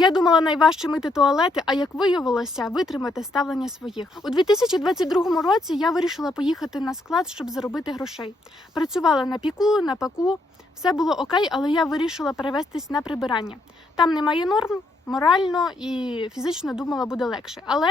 Я думала найважче мити туалети, а як виявилося, витримати ставлення своїх. У 2022 році я вирішила поїхати на склад, щоб заробити грошей. Працювала на піку, на паку, все було окей, але я вирішила перевестись на прибирання. Там немає норм, морально і фізично думала буде легше. Але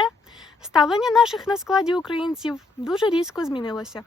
ставлення наших на складі українців дуже різко змінилося.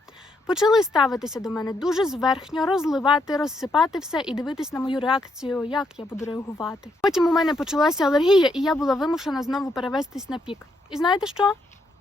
Почали ставитися до мене дуже зверхньо, розливати, розсипати все і дивитись на мою реакцію, як я буду реагувати. Потім у мене почалася алергія, і я була вимушена знову перевестись на пік. І знаєте що?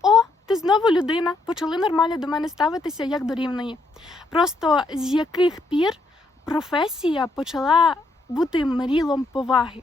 О, ти знову людина. Почали нормально до мене ставитися як до рівної. Просто з яких пір професія почала бути мрілом поваги.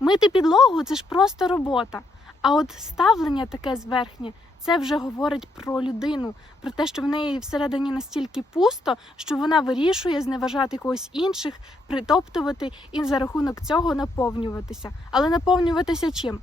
Мити підлогу це ж просто робота. А от ставлення таке зверхнє, це вже говорить про людину, про те, що в неї всередині настільки пусто, що вона вирішує зневажати когось інших, притоптувати і за рахунок цього наповнюватися. Але наповнюватися чим?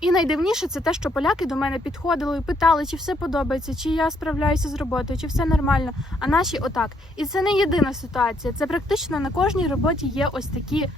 І найдивніше це те, що поляки до мене підходили і питали, чи все подобається, чи я справляюся з роботою, чи все нормально. А наші отак. І це не єдина ситуація. Це практично на кожній роботі є ось такі.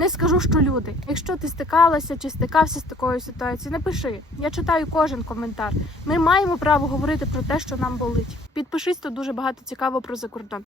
Не скажу, що люди. Якщо ти стикалася чи стикався з такою ситуацією, напиши. Я читаю кожен коментар. Ми маємо право говорити про те, що нам болить. Підпишись, тут дуже багато цікаво про закордон.